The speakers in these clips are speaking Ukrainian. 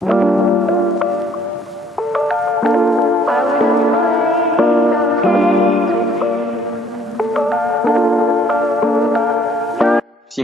Всім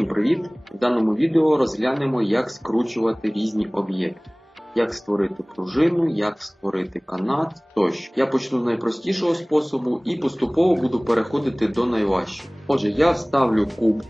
привіт! В даному відео розглянемо, як скручувати різні об'єкти, як створити пружину, як створити канат тощо. Я почну з найпростішого способу і поступово буду переходити до найважчого. Отже, я вставлю куб,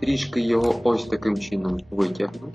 трішки його ось таким чином витягну.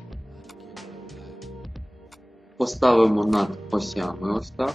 Поставимо над осями ось так.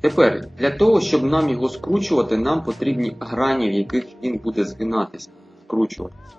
Тепер, для того, щоб нам його скручувати, нам потрібні грані, в яких він буде згинатися, скручуватися.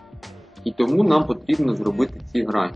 І тому нам потрібно зробити ці грані.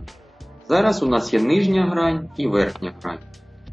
Зараз у нас є нижня грань і верхня грань.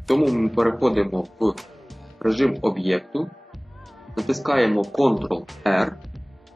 Тому ми переходимо в режим об'єкту, натискаємо Ctrl-R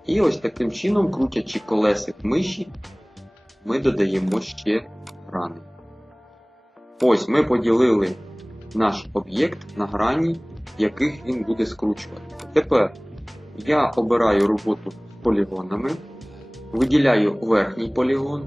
і ось таким чином, крутячи колесик миші, ми додаємо ще грани. Ось ми поділили наш об'єкт на грані, яких він буде скручуватися. Тепер я обираю роботу з полігонами, виділяю верхній полігон.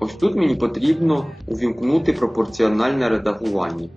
Ось тут мені потрібно увімкнути пропорціональне редагування.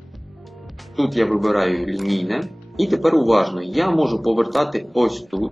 Тут я вибираю лінійне. І тепер уважно, я можу повертати ось тут.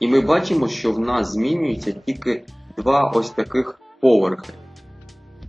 І ми бачимо, що в нас змінюється тільки два ось таких поверхи.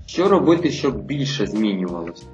Що робити, щоб більше змінювалося?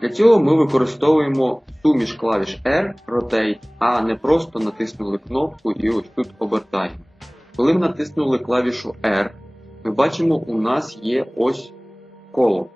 Для цього ми використовуємо суміш клавіш R, Rotate, а не просто натиснули кнопку і ось тут обертаємо. Коли ми натиснули клавішу R, ми бачимо, у нас є ось коло.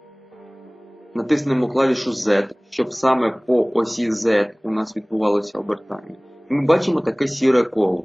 Натиснемо клавішу Z, щоб саме по осі Z у нас відбувалося обертання. І ми бачимо таке сіре коло.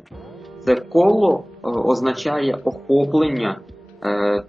Це коло е, означає охоплення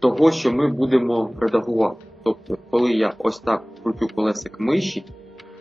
того, що ми будемо редагувати. Тобто, коли я ось так крутю колесик миші,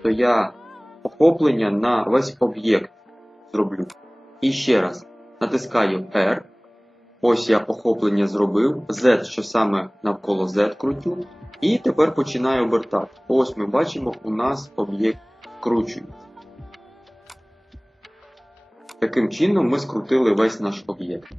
то я охоплення на весь об'єкт зроблю. І ще раз натискаю R. Ось я охоплення зробив. Z, що саме навколо Z крутю. І тепер починаю обертати. Ось ми бачимо, у нас об'єкт скручується. Таким чином ми скрутили весь наш об'єкт.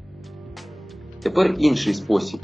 Тепер інший спосіб.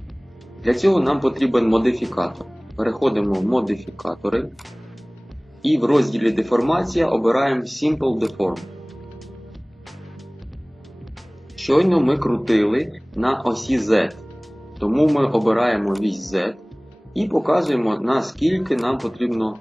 Для цього нам потрібен модифікатор. Переходимо в модифікатори і в розділі Деформація обираємо Simple Deform. Щойно ми крутили на осі Z. Тому ми обираємо вісь Z і показуємо, наскільки нам потрібно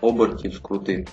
обертів скрутити.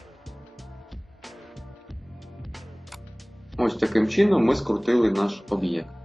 Ось таким чином ми скрутили наш об'єкт.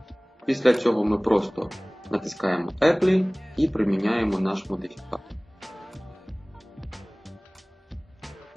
Після цього ми просто натискаємо Apply і приміняємо наш модифікатор.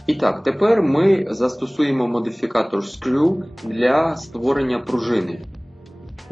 І так, тепер ми застосуємо модифікатор Screw для створення пружини.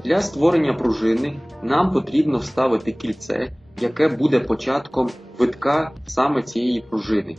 Для створення пружини нам потрібно вставити кільце, яке буде початком витка саме цієї пружини.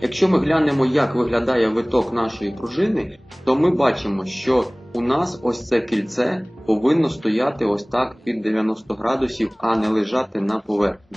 Якщо ми глянемо, як виглядає виток нашої пружини, то ми бачимо, що у нас ось це кільце повинно стояти ось так під 90 градусів, а не лежати на поверхні.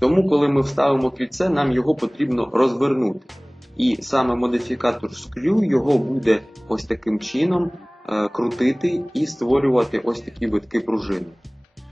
Тому, коли ми вставимо кільце, нам його потрібно розвернути. І саме модифікатор Screw його буде ось таким чином е, крутити і створювати ось такі витки пружини.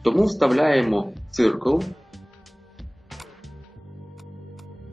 Тому вставляємо циркл.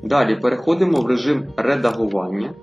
Далі переходимо в режим редагування.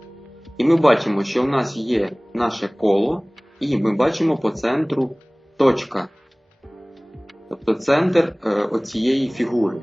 І ми бачимо, що в нас є наше коло, і ми бачимо по центру точка. Тобто центр е, оцієї фігури.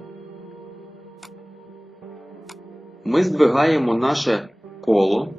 Ми здвигаємо наше коло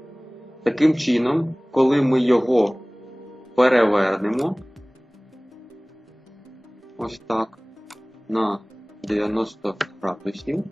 таким чином, коли ми його перевернемо ось так на 90 градусів.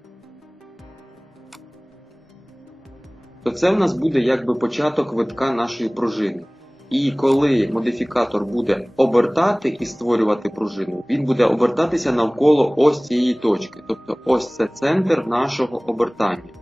то це в нас буде якби початок витка нашої пружини. І коли модифікатор буде обертати і створювати пружину, він буде обертатися навколо ось цієї точки. Тобто ось це центр нашого обертання.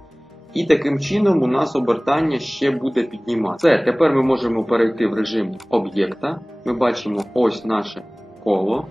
І таким чином у нас обертання ще буде підніматися. Все, тепер ми можемо перейти в режим об'єкта. Ми бачимо ось наше коло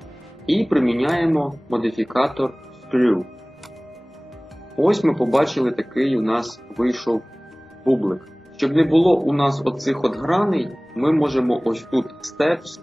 і приміняємо модифікатор Screw. Ось ми побачили такий у нас вийшов бублик. Щоб не було у нас оцих от граней, ми можемо ось тут Steps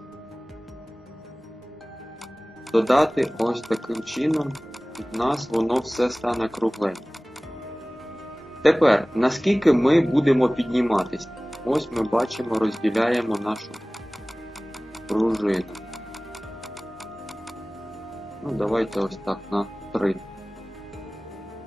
додати ось таким чином в нас воно все стане кругленьким. Тепер, наскільки ми будемо підніматися? Ось ми бачимо, розділяємо нашу пружину. Ну, давайте ось так на 3.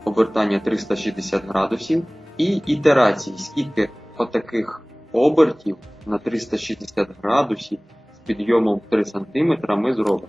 Обертання 360 градусів. І ітерації, скільки отаких обертів на 360 градусів з підйомом 3 см ми зробимо.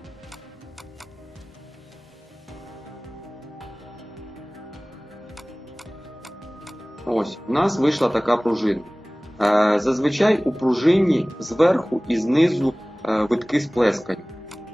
Ось, в нас вийшла така пружина. Е, Зазвичай у пружині зверху і знизу е, витки сплескані.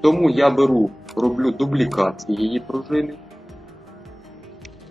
Тому я беру, роблю дублікат цієї пружини.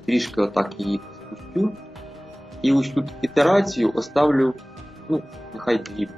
Трішки отак її спустю. І ось тут ітерацію оставлю, ну, нехай дві.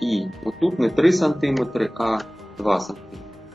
І отут не 3 см, а 2 см.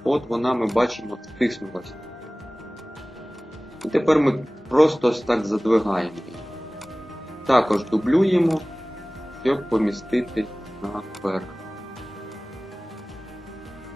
От вона ми бачимо стиснулася. І тепер ми просто ось так задвигаємо її. Також дублюємо, щоб помістити наверх.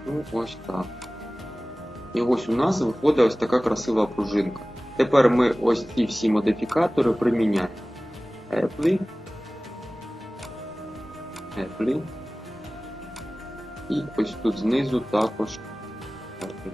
Ну, ось так. І ось у нас виходить ось така красива пружинка. Тепер ми ось ці всі модифікатори приміняємо. Apply. Apply. І ось тут знизу також Apply.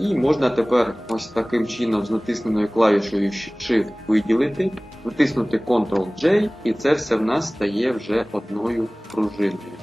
І можна тепер ось таким чином з натисненою клавішою Shift виділити, натиснути Ctrl-J, і це все в нас стає вже одною пружиною.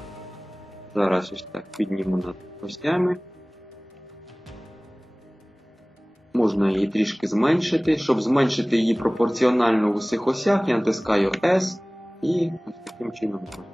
Зараз ось так підніму над осями. Можна її трішки зменшити. Щоб зменшити її пропорціонально в усіх осях, я натискаю S і таким чином зменшую.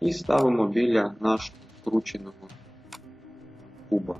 І ставимо біля нашого скрученого куба.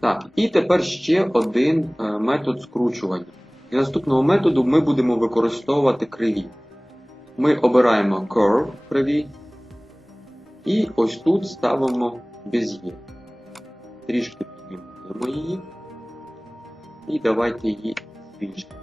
Так, і тепер ще один е, метод скручування. Для наступного методу ми будемо використовувати криві. Ми обираємо Curve криві. І ось тут ставимо Bezier. Трішки піднімаємо її. І давайте її збільшимо.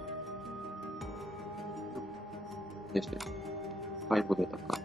Хай буде така.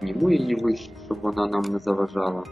Підніму її вище, щоб вона нам не заважала.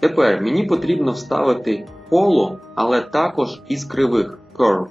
Тепер мені потрібно вставити коло, але також із кривих curve.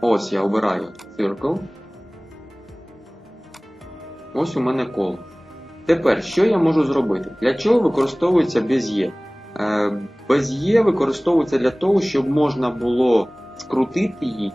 Ось я обираю Circle. Ось у мене коло. Тепер, що я можу зробити? Для чого використовується Bezier? Е, Bezier використовується для того, щоб можна було скрутити її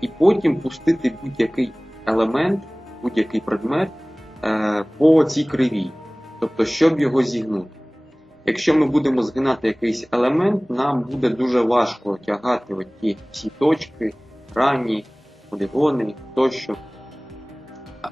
і потім пустити будь-який елемент, будь-який предмет е, по цій кривій. Тобто, щоб його зігнути. Якщо ми будемо згинати якийсь елемент, нам буде дуже важко тягати оті всі точки, грані, полігони тощо.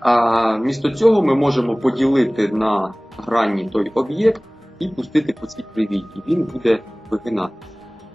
А вмісто цього ми можемо поділити на грані той об'єкт і пустити по цій кривій, і він буде вигинатися.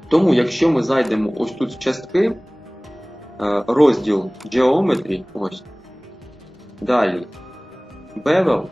Тому, якщо ми зайдемо ось тут в частки, е, розділ Geometry, ось, далі Bevel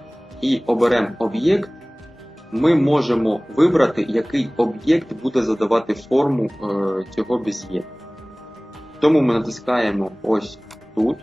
і оберемо об'єкт, ми можемо вибрати, який об'єкт буде задавати форму е, цього без'є. Тому ми натискаємо ось тут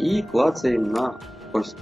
і клацаємо на ось.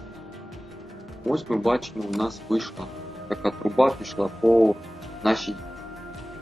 Ось ми бачимо, у нас вийшла така труба, пішла по нашій,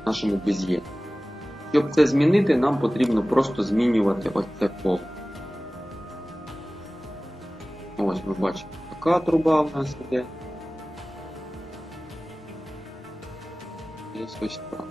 нашому без'є. Щоб це змінити, нам потрібно просто змінювати ось це коло. Ось ми бачимо, така труба у нас іде. Ось ось так.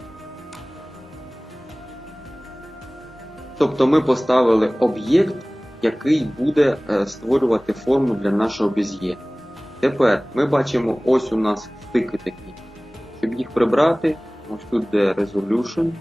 Тобто ми поставили об'єкт, який буде е, створювати форму для нашого без'є. Тепер ми бачимо ось у нас стики такі. Щоб їх прибрати, ось тут де Resolution,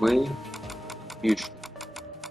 ми збільшуємо.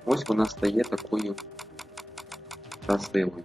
Ось вона стає такою красивою.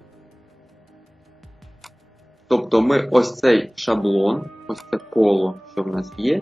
Тобто ми ось цей шаблон, ось це коло, що в нас є,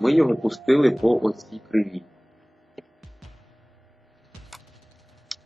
ми його пустили по ось цій криві.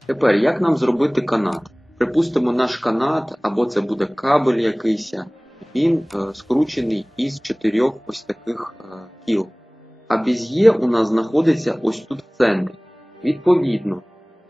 Тепер, як нам зробити канат? Припустимо, наш канат, або це буде кабель якийсь, він е, скручений із чотирьох ось таких е, кіл. А без'є у нас знаходиться ось тут в центрі. Відповідно,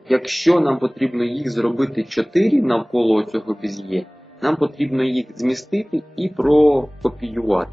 якщо нам потрібно їх зробити 4 навколо цього без'є, нам потрібно їх змістити і прокопіювати.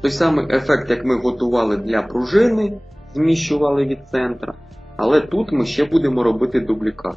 Той самий ефект, як ми готували для пружини, зміщували від центра, але тут ми ще будемо робити дублікат.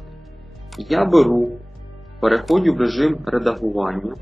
Я беру, переходжу в режим редагування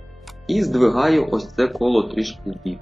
і здвигаю ось це коло трішки вбік.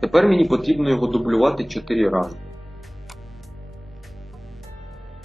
Тепер мені потрібно його дублювати 4 рази.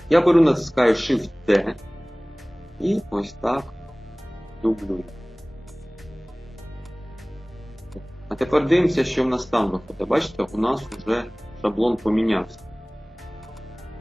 Я беру, натискаю Shift-D і ось так дублюю. А тепер дивимося, що в нас там виходить. Бачите, у нас вже шаблон помінявся.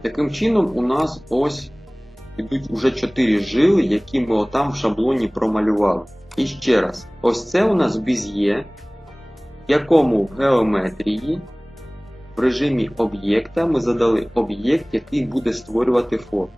Таким чином, у нас ось ідуть уже 4 жили, які ми отам в шаблоні промалювали. І ще раз, ось це у нас без'є, в якому в геометрії в режимі об'єкта ми задали об'єкт, який буде створювати форму.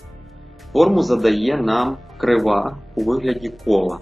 Форму задає нам крива у вигляді кола.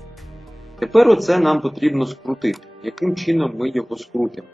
Тепер оце нам потрібно скрутити. Яким чином ми його скрутимо?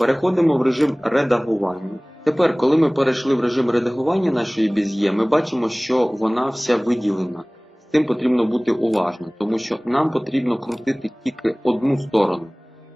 Переходимо в режим редагування. Тепер, коли ми перейшли в режим редагування нашої без'є, ми бачимо, що вона вся виділена. З цим потрібно бути уважним, тому що нам потрібно крутити тільки одну сторону.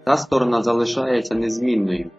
Та сторона залишається незмінною.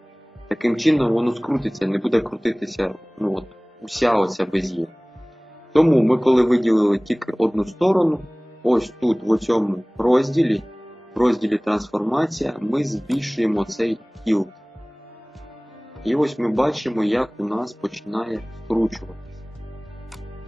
Таким чином воно скрутиться, не буде крутитися ну от, уся оця без'є. Тому ми, коли виділили тільки одну сторону, ось тут, в цьому розділі, в розділі трансформація, ми збільшуємо цей тілт. І ось ми бачимо, як у нас починає скручуватися.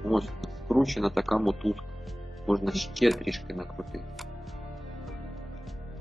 Ось скручена така мотузка. Можна ще трішки накрутити.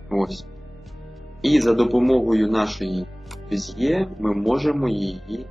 Ось. І за допомогою нашої без'є ми можемо її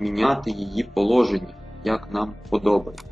міняти її положення, як нам подобається.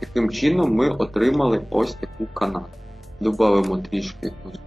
Таким чином ми отримали ось таку канату. Добавимо трішки ось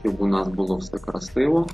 щоб у нас було все красиво.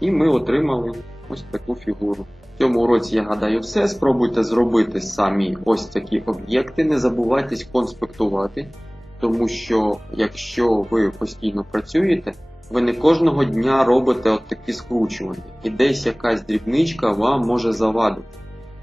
І ми отримали ось таку фігуру. В цьому уроці, я гадаю, все. Спробуйте зробити самі ось такі об'єкти. Не забувайтесь конспектувати, тому що якщо ви постійно працюєте, ви не кожного дня робите от такі скручування. І десь якась дрібничка вам може завадити.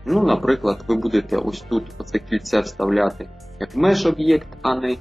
Ну, наприклад, ви будете ось тут оце кільце вставляти як меш-об'єкт, а не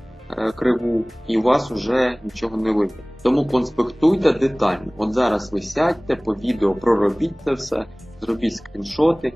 криву, і у вас вже нічого не вийде. Тому конспектуйте детально. От зараз ви сядьте по відео, проробіть це все, зробіть скріншоти, е,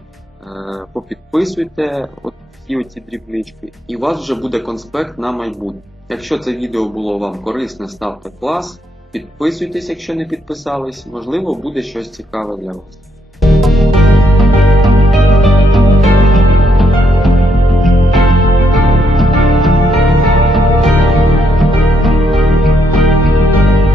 попідписуйте от всі оці дрібнички, і у вас вже буде конспект на майбутнє. Якщо це відео було вам корисне, ставте клас, підписуйтесь, якщо не підписались, можливо, буде щось цікаве для вас.